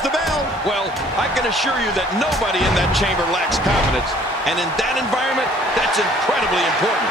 the bell. Well, I can assure you that nobody in that chamber lacks confidence. And in that environment, that's incredibly important.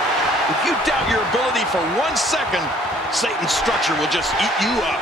If you doubt your ability for one second, Satan's structure will just eat you up.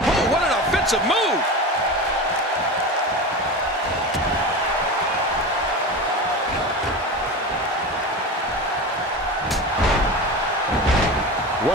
Oh, what an offensive move.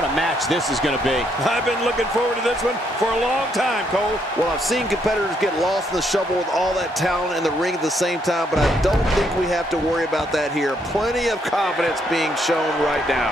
What a match this is going to be. I've been looking forward to this one for a long time, Cole. Well, I've seen competitors get lost in the shuffle with all that talent in the ring at the same time, but I don't think we have to worry about that here. Plenty of confidence being shown right now.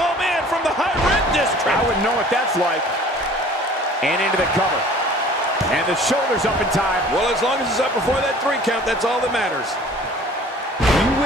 Oh, man, from the high red district. I wouldn't know what that's like. And into the cover. And the shoulders up in time. Well, as long as it's up before that three count, that's all that matters.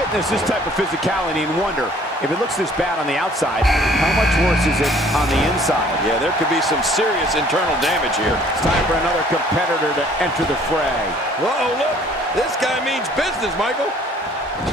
You witness this type of physicality and wonder if it looks this bad on the outside, how much worse is it on the inside? Yeah, there could be some serious internal damage here. It's time for another competitor to enter the fray. Uh-oh, look. This guy means business, Michael.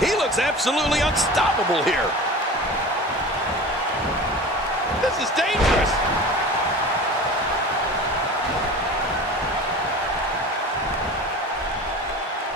He looks absolutely unstoppable here. This is dangerous.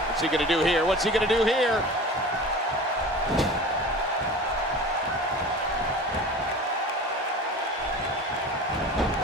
What's he going to do here? What's he going to do here?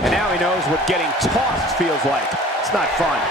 And now he knows what getting tossed feels like. It's not fun.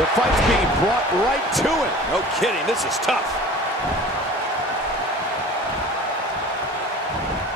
The fight's being brought right to him. No kidding, this is tough.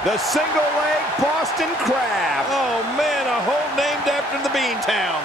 The single leg Boston Crab. Oh man, a hole named after the Bean Town.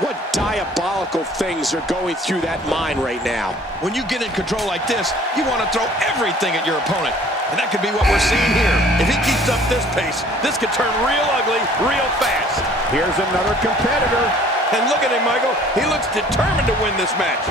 What diabolical things are going through that mind right now? When you get in control like this, you want to throw everything at your opponent. And that could be what we're seeing here. If he keeps up this pace, this could turn real ugly real fast. Here's another competitor. And look at him, Michael. He looks determined to win this match.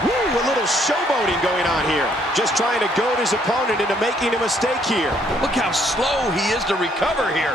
Woo, a little showboating going on here. Just trying to goad his opponent into making a mistake here. Look how slow he is to recover here.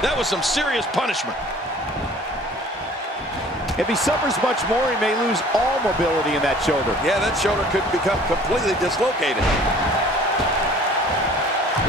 That was some serious punishment. If he suffers much more, he may lose all mobility in that shoulder. Yeah, that shoulder could become completely dislocated.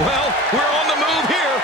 Well, we're on the move here.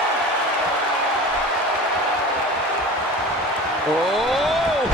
Oh!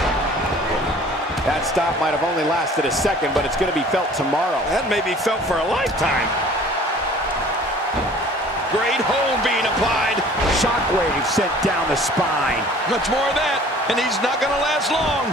That stop might have only lasted a second, but it's going to be felt tomorrow. That may be felt for a lifetime. Great hold being applied. Shockwave sent down the spine. Much more of that, and he's not going to last long.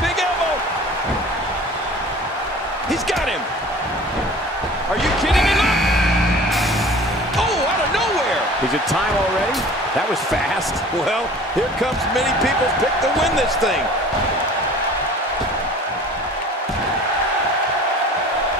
Big elbow. He's got him. Are you kidding me? Look. Oh, out of nowhere. Is it time already? That was fast. Well, here comes many people's pick to win this thing.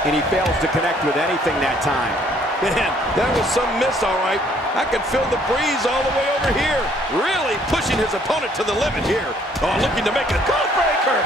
And he fails to connect with anything that time. Man, that was some miss, all right. I can feel the breeze all the way over here. Really pushing his opponent to the limit here. Oh, looking to make it a code breaker.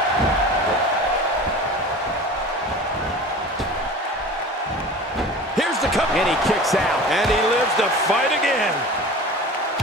Here's the cup. And he kicks out. And he lives to fight again.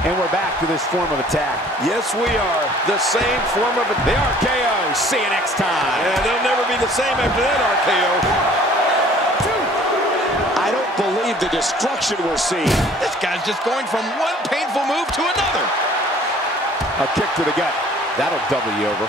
And we're back to this form of attack. Yes, we are. The same form of it. The RKO. See you next time. Yeah, they'll never be the same after that RKO. The destruction we're seeing. This guy's just going from one painful move to another. A kick to the gut. That'll double you over.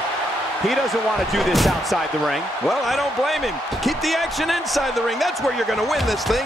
He doesn't want to do this outside the ring. Well, I don't blame him. Keep the action inside the ring. That's where you're going to win this thing.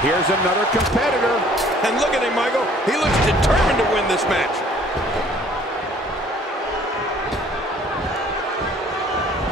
Here's another competitor. And look at him, Michael. He looks determined to win this match.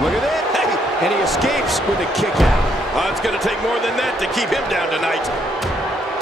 Look at that. Hey, And he escapes with a kick out. Oh, it's going to take more than that to keep him down tonight.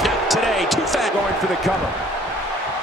Not today. Too fat. Going for the cover.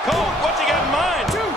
Cole, what's he got in mind? Two.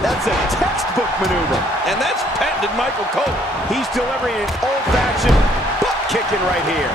That's a textbook maneuver. And that's patented Michael Cole. He's delivering an old-fashioned butt kicking right here.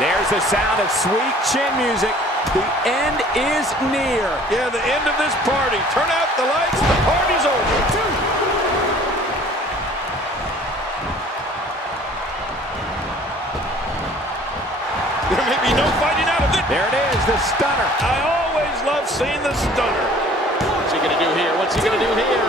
There's the sound of sweet chin music. The end is near. Yeah, the end of this party. Turn out the lights. The party's over. There may be no fighting out of it. There it is, the stunner. I always love seeing the stunner. What's he gonna do here? What's he gonna do here?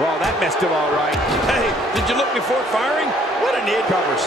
Well, that messed him all right. Hey, did you look before firing? What an idiot. Covers.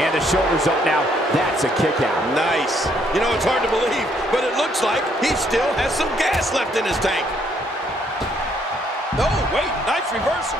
And the shoulders up now. That's a kick out. Nice. You know, it's hard to believe, but it looks like he still has some gas left in his tank. Oh, wait, nice reversal.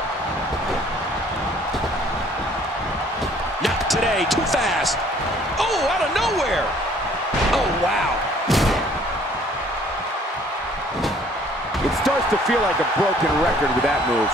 Not today, too fast. Oh, out of nowhere. Oh, wow. It starts to feel like a broken record with that move.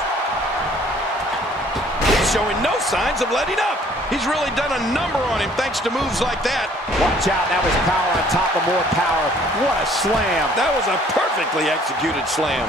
He's showing no signs of letting up. He's really done a number on him thanks to moves like that. Watch out, that was power on top of more power. What a slam. That was a perfectly executed slam.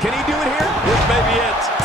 Can he do it here? This may be it.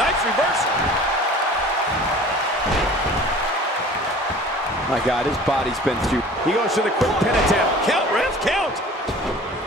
Nice reversal. My God, his body's been through. He goes for the quick pin attempt. Count, ref, count.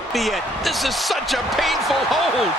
Be it. This is such a painful hold.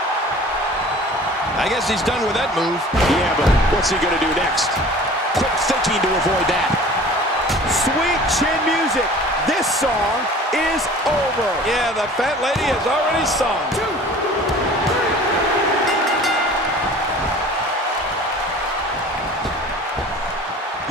I guess he's done with that move. Yeah, but what's he going to do next? Quick thinking to avoid that. Sweet chin music. This song is over. Yeah, the fat lady has already sung.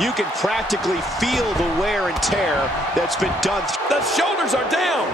You can practically feel the wear and tear that's been done. The shoulders are down.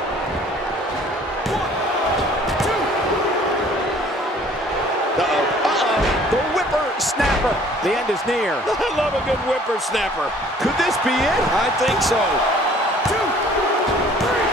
Uh-oh. Uh-oh. The whipper snapper. The end is near. I love a good whippersnapper. Could this be it? I think so. Two, three.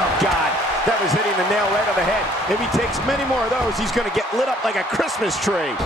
Oh, God. That was hitting the nail right on the head. If he takes many more of those, he's going to get lit up like a Christmas tree.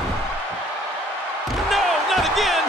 Again.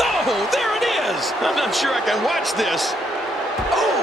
Oh, there it is. I'm not sure I can watch this. Oh,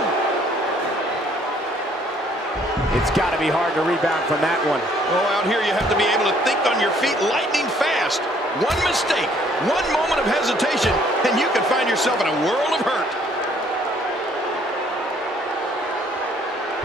It's got to be hard to rebound from that one. Oh, out here you have to be able to think on your feet lightning fast. One mistake, one moment of hesitation, and you can find yourself in a world of hurt.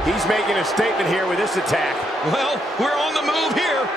He's making a statement here with this attack. Well, we're on the move here.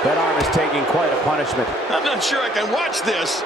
That arm is taking quite a punishment. I'm not sure I can watch this.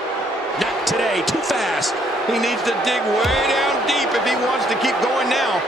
Not today, too fast. He needs to dig way down deep if he wants to keep going now.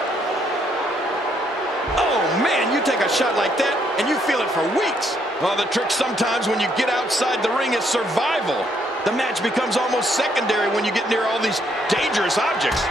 Oh, man, you take a shot like that, and you feel it for weeks. Well, the trick sometimes when you get outside the ring is survival. The match becomes almost secondary when you get near all these dangerous objects.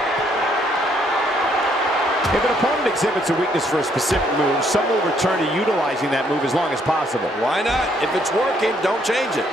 If an opponent exhibits a weakness for a specific move, some will return to utilizing that move as long as possible. Why not? If it's working, don't change it.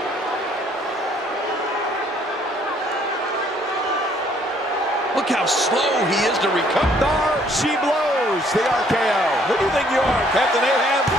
Look how slow he is to recover. There she blows the RKO. Who do you think you are, Captain Ahab?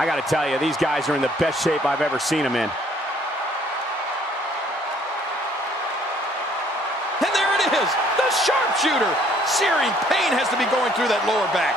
I got to tell you, these guys are in the best shape I've ever seen them in. And there it is, the sharpshooter. Searing pain has to be going through that lower back.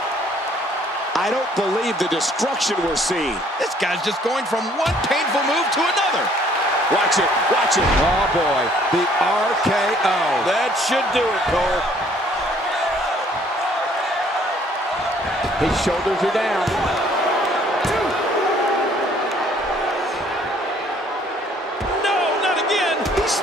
I don't believe the destruction we're seeing. This guy's just going from one painful move to another. Watch it, watch it. Oh, boy. The RKO. That should do it, Cole. His shoulders are down.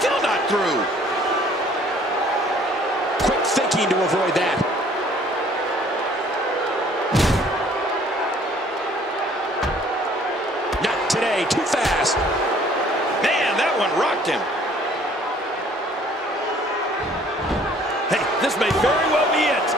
Still not through. Quick thinking to avoid that. Not today, too fast. Man, that one rocked him. Hey, this may very well be it.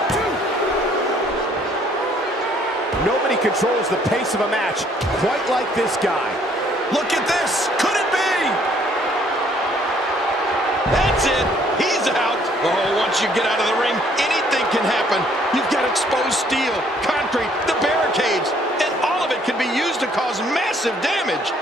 Nobody controls the pace of a match quite like this guy. Look at this. You get out of the ring, anything can happen. You've got exposed steel, concrete, the barricades, and all of it can be used to cause massive damage.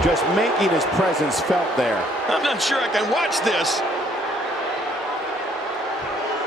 Just making his presence felt there. I'm not sure I can watch this.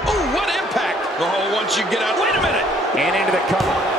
Oh, what impact. Oh, once you get out. Wait a minute. And into the cover.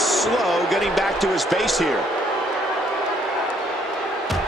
Slow getting back to his base here.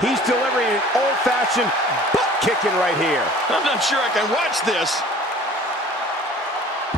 He's delivering an old-fashioned butt kicking right here. I'm not sure I can watch this.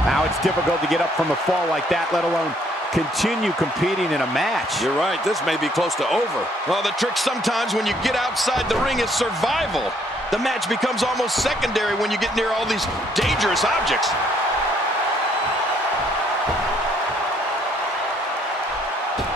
Now it's difficult to get up from a fall like that, let alone continue competing in a match. You're right, this may be close to over. Well, the trick sometimes when you get outside the ring is survival. The match becomes almost secondary when you get near all these dangerous objects.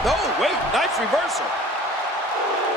Oh, wait, nice reversal.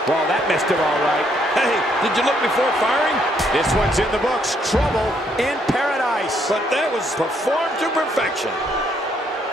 Well, that missed him all right. Hey, did you look before firing? This one's in the books. Trouble in paradise. But that was performed to perfection.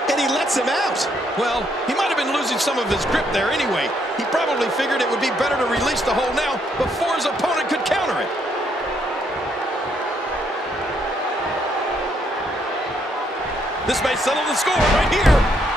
And he lets him out. Well, he might have been losing some of his grip there anyway. He probably figured it would be better to release the hold now before his opponent could counter it. This may settle the score right here.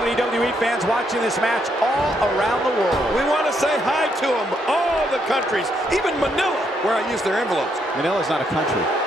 WWE fans watching this match all around the world. We want to say hi to them, all the countries, even Manila, where I use their envelopes. Manila's not a country.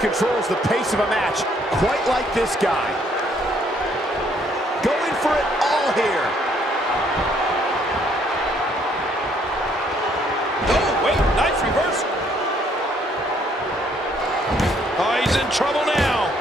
Controls the pace of a match quite like this guy. Going for it all here. Oh, wait, nice reverse. oh, he's in trouble now.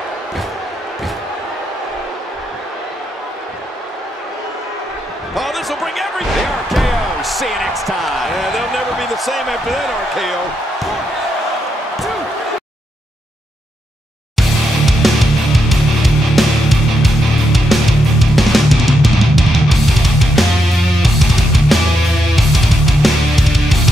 Oh, this will bring everything. The RKO. See you next time. Yeah, they'll never be the same after that RKO.